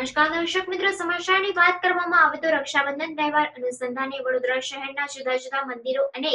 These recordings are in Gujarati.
દર્શક મિત્રો, સમાચારની વાત કરવામાં આવે તો રક્ષાબંધન તહેવાર અનુસંધાને વડોદરા શહેરના જુદા જુદા મંદિરો અને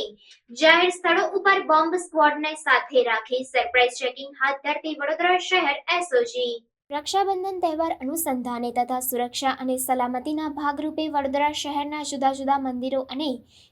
જાહેર સ્થળો ઉપર બોમ્બ સ્ક્વોડને સાથે રાખી સરપ્રાઇઝ ચેકિંગ હાથ ધરતી વડોદરા શહેર એસઓજી. રક્ષાબંધન તહેવાર અનુસંધાને તથા સુરક્ષા અને સલામતીના ભાગરૂપે વડોદરા શહેરના જુદા જુદા મંદિરો અને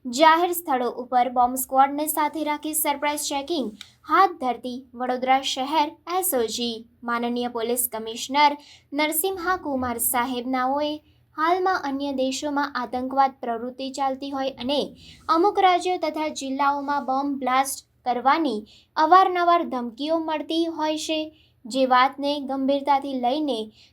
જાહેર સ્થળો ઉપર બોમ્બ સ્ક્વોડને સાથે રાખી સરપ્રાઇઝ ચેકિંગ હાથ ધરતી વડોદરા શહેર એસઓજી. માનનીય પોલીસ કમિશનર નરસિંહા કુમાર સાહેબ નાઓએ હાલમાં અન્ય દેશોમાં આતંકવાદ પ્રવૃત્તિ ચાલતી હોય અને અમુક રાજ્યો તથા જિલ્લાઓમાં બોમ્બ બ્લાસ્ટ કરવાની અવારનવાર ધમકીઓ મળતી હોય છે. જે વાતને ગંભીરતાથી લઈને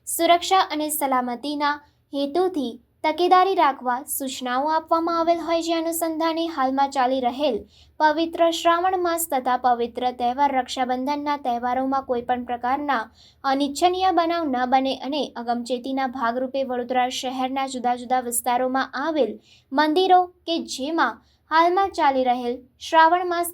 સુરક્ષા અને સલામતીના હેતુથી તકેદારી રાખવા સૂચનાઓ આપવામાં આવેલ હોય છે અનુસંધાને હાલમાં ચાલી રહેલ પવિત્ર શ્રાવણ માસ તથા પવિત્ર તહેવાર રક્ષાબંધનના તહેવારોમાં કોઈપણ પ્રકારના અનિચ્છનીય બનાવ ન બને અને અગમચેતીના ભાગરૂપે વડોદરા શહેરના જુદા જુદા વિસ્તારોમાં આવેલ મંદિરો કે જેમાં હાલમાં ચાલી રહેલ શ્રાવણ માસ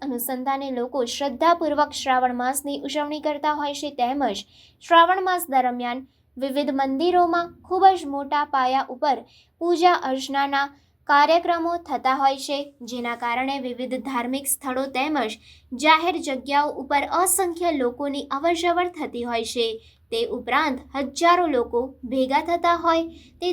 અનુસંધાને લોકો શ્રદ્ધાપૂર્વક શ્રાવણ માસની ઉજવણી કરતા હોય છે તેમજ શ્રાવણ માસ દરમિયાન વિવિધ મંદિરોમાં ખૂબ જ મોટા પાયા ઉપર પૂજા અર્ચનાના કાર્યક્રમો થતા હોય છે, જેના કારણે વિવિધ ધાર્મિક સ્થળો તેમજ જાહેર જગ્યાઓ ઉપર અસંખ્ય લોકોની અવરજવર થતી હોય છે. તે ઉપરાંત હજારો લોકો ભેગા થતા હોય, તે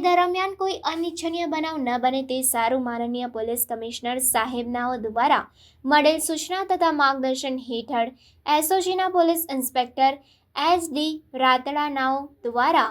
દરમિયાન કોઈ અનિચ્છનીય બનાવ ન બને તે સારું માનનીય પોલીસ કમિશનર સાહેબનાઓ દ્વારા મળેલ સૂચના તથા માર્ગદર્શન હેઠળ એસઓજીના પોલીસ ઇન્સ્પેક્ટર એસ ડી રાતડાનાઓ દ્વારા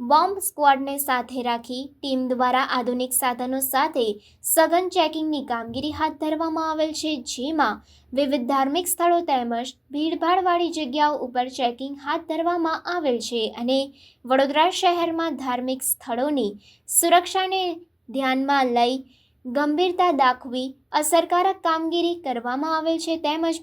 બોમ્બ સ્ક્વોડને સાથે રાખી ટીમ દ્વારા આધુનિક સાધનો સાથે સઘન ચેકિંગની કામગીરી હાથ ધરવામાં આવેલ છે, જેમાં વિવિધ ધાર્મિક સ્થળો તેમજ ભીડભાડવાળી જગ્યાઓ ઉપર ચેકિંગ હાથ ધરવામાં આવેલ છે અને વડોદરા શહેરમાં ધાર્મિક સ્થળોની સુરક્ષાને ધ્યાનમાં લઈ ગંભીરતા દાખવી અસરકારક કામગીરી કરવામાં આવેલ છે, તેમજ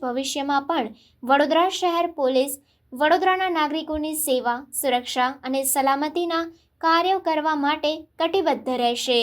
ભવિષ્યમાં પણ વડોદરા શહેર પોલીસ વડોદરાના નાગરિકોની સેવા, સુરક્ષા અને સલામતીના કાર્યો કરવા માટે કટિબદ્ધ રહેશે.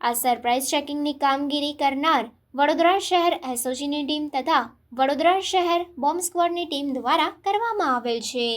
આ સરપ્રાઇઝ ચેકિંગની કામગીરી કરનાર વડોદરા શહેર એસઓજીની ટીમ તથા વડોદરા શહેર બોમ્બ સ્ક્વોડની ટીમ દ્વારા કરવામાં આવેલ છે.